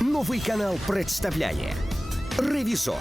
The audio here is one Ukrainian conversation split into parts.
Новий канал представляє Ревізор.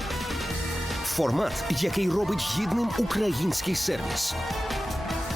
Формат, який робить гідним український сервіс.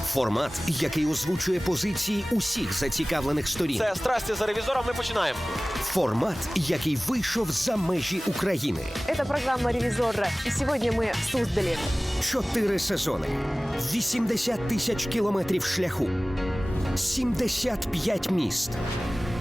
Формат, який озвучує позиції усіх зацікавлених сторін. Це страсті за ревізором. Ми починаємо. Формат, який вийшов за межі України. Это программа «Ревизор». И сегодня мы в Суздале. Чотири сезони, 80 тисяч кілометрів шляху, 75 міст,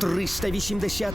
380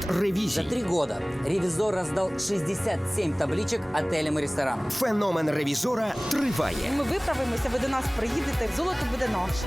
За три года ревизор раздал 67 табличек отелям и ресторанам. Феномен ревізора триває. Ми виправимося, ви до нас приїдете, золото буде наше.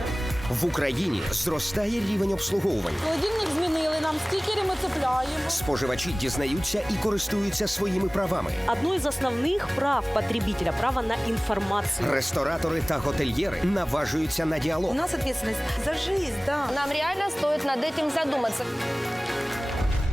В Україні зростає рівень обслуговування. Холодильник змінили нам, стікери ми цепляємо. Споживачі дізнаються і користуються своїми правами. Одно з основних прав потребителя – право на інформацію. Ресторатори та готельєри наважуються на діалог. У нас ответственность за жизнь, да. Нам реально стоит над этим задуматься.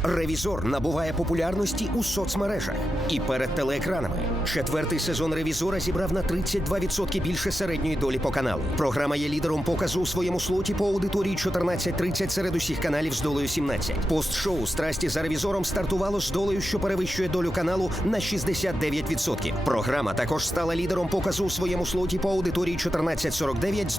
Ревізор набуває популярності у соцмережах і перед телеекранами. Четвертий сезон ревізора зібрав на 32% більше середньої долі по каналу. Програма є лідером показу у своєму слоті по аудиторії 14.30 серед усіх каналів з долею 17. Пост-шоу Страсті за ревізором стартувало з долею, що перевищує долю каналу на 69%. Програма також стала лідером показу у своєму слоті по аудиторії 14.49 з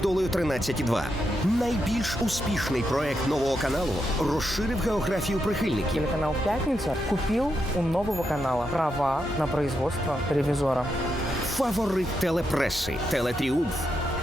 долею 13,2. Найбільш успішний проект нового каналу розширив географію прихильників Телеканал «Пятница» купил у нового канала права на производство «Ревизора». Фаворит телепреси, телетріумф,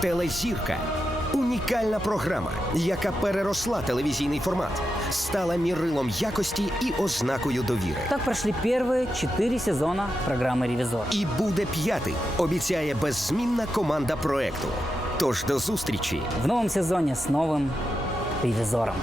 телезірка. Унікальна програма, яка переросла телевізійний формат, стала мірилом якості і ознакою довіри. Так прошли первые четыре сезона программы «Ревизор». І буде п'ятий, обіцяє беззмінна команда проекту. Тож до зустрічі В новом сезоне с новым «Ревизором».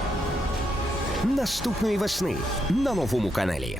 наступної весни на новому каналі.